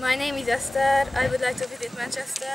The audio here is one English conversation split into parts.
My name is Esther. I would like to visit Manchester.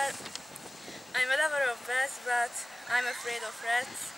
I'm a lover of bats, but I'm afraid of rats.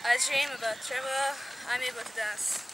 I dream about travel. I'm able to dance.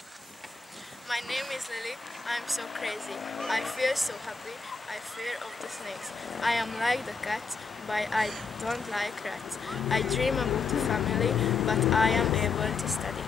My name is Lily. I'm so crazy. I feel so happy. I fear of the snakes. I am like the cats, but I don't like rats. I dream about the family, but I am able to study.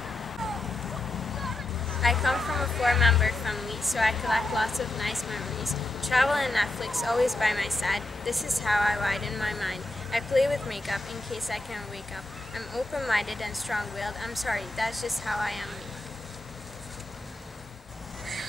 I come from a four-member family, so I collect lots of nice memories. Travel and Netflix always by my side. This is how I widen my mind. I play with makeup in case I can't wake up. I'm open-minded and strong-willed. I'm sorry, that's just how I am me.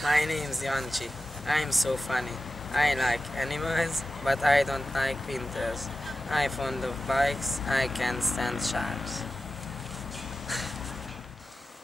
My is Yanchi. I'm so funny. I like animals, but I don't like winters. I'm fond of bikes. I can't stand sharks.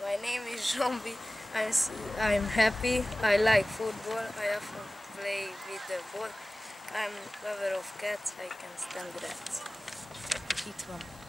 My name is Zombi. I'm, s- I'm happy. I like football. I often play with the ball. I'm lover of cats. I can stand rats. Itt van.